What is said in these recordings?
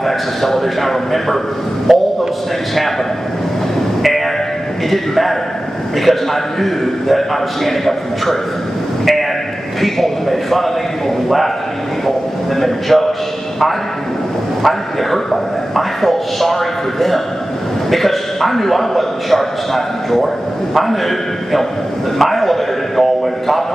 Access Television, I remember all those things happening. And it didn't matter because I knew that I was standing up for the truth. And people who made fun of me, people who laughed at me, people that made jokes, I didn't, I didn't get hurt by that. I felt sorry for them because I knew I wasn't the sharpest knife in the drawer. I knew, you know, that my elevator didn't go all the way to the top.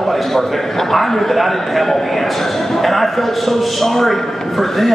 Nobody's perfect. I knew that I didn't have all the answers. And I felt so sorry for them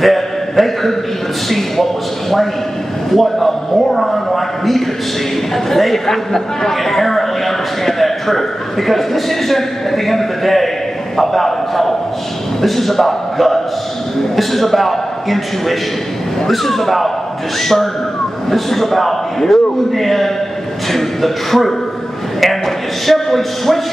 that they couldn't even see what was plain. What a moron like me could see, they couldn't inherently understand that truth. Because this isn't, at the end of the day, about intelligence. This is about guts. This is about intuition. This is about discernment. This is about being tuned in to the truth. And when you simply switch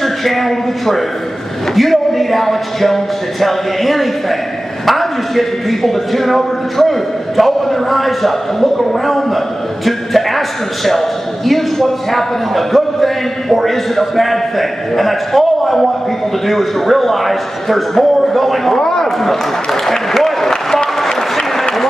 your channel to the truth, you don't need Alex Jones to tell you anything. I'm just getting people to tune over to the truth, to open their eyes up, to look around them, to, to ask themselves, is what's happening a good thing or is it a bad thing? And that's all I want people to do is to realize there's more going on. And what Fox and CNN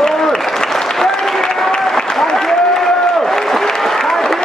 Thank you! Thank you! Thank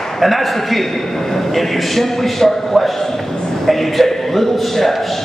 you! And that's the key. If you simply start questioning and you take little steps,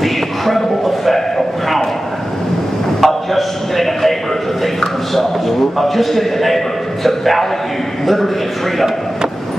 the incredible effect of power of just getting a neighbor to think for themselves, of just getting a neighbor to value liberty and freedom,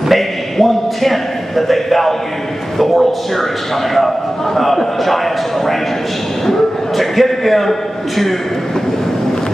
maybe one tenth that they value the World Series coming up, uh, the Giants and the Rangers, to get them to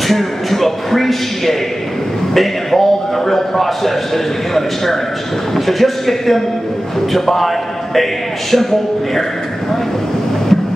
to to appreciate being involved in the real process that is the human experience. So just get them to buy a simple here.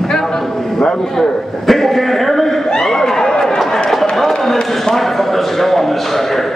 That was fair. People can't hear me? The problem is this microphone doesn't go on this right here.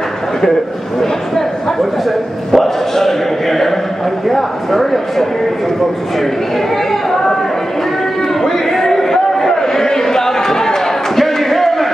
What'd you say? What's upsetting people can't hear me? Uh, yeah, very upsetting. Some folks are cheering. We hear you perfect! Can you hear me?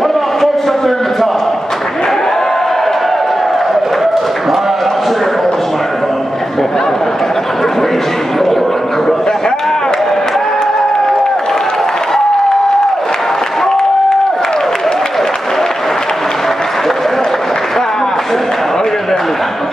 What about folks up there in the top? All right, I'll sit here and hold this microphone. Raging roar and corrupt.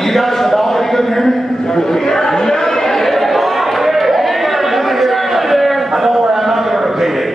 You guys in the balcony couldn't hear me? I I'm not going to repeat it.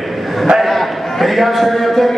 Hey, can you guys hear me there?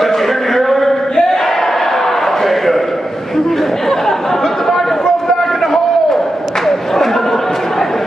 Did you hear me earlier? Yeah. Okay, good. Put the microphone back in the hole!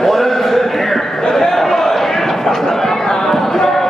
What is it in here?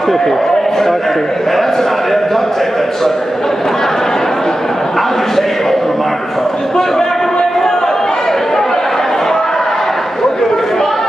Hey, that's an idea. Duct tape that sucker. I just hate holding a microphone. Put it back the it. People are.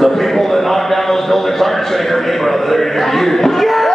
The that knock down those buildings aren't going to hear me, brother. They're going to hear you. Yeah!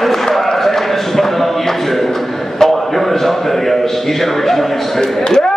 This guy taking this putting it on YouTube doing his own videos, he's going to reach millions of people. Yeah!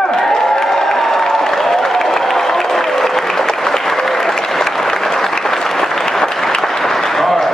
All right,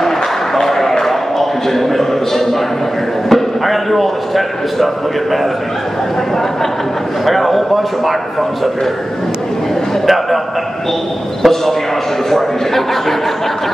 all right, all right. I'll, I'll continue. Let me look at this other microphone here. I got to do all this technical stuff and they'll get mad at me. I got a whole bunch of microphones up here. Now, now, now, listen, I'll be honest with you before I continue to speak.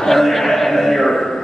And then, and then your